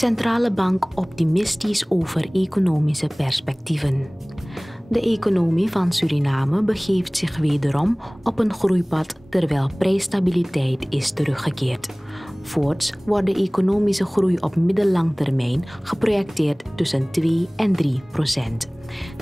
Centrale bank optimistisch over economische perspectieven. De economie van Suriname begeeft zich wederom op een groeipad terwijl prijsstabiliteit is teruggekeerd. Voorts wordt de economische groei op middellang termijn geprojecteerd tussen 2 en 3 procent.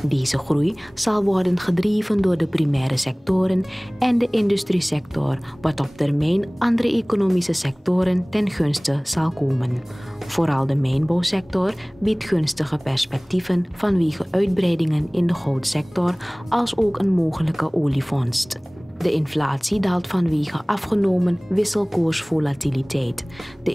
Deze groei zal worden gedreven door de primaire sectoren en de industriesector, wat op termijn andere economische sectoren ten gunste zal komen. Vooral de mijnbouwsector biedt gunstige perspectieven vanwege uitbreidingen in de goudsector, als ook een mogelijke olievondst. De inflatie daalt vanwege afgenomen wisselkoersvolatiliteit. De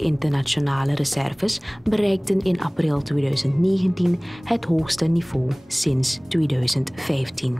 internationale reserves bereikten in april 2019 het hoogste niveau sinds 2015.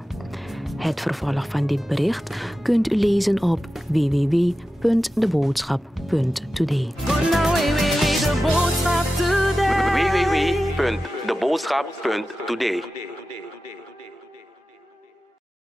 Het vervolg van dit bericht kunt u lezen op www.deboodschap.today. Www.deboodschap.today.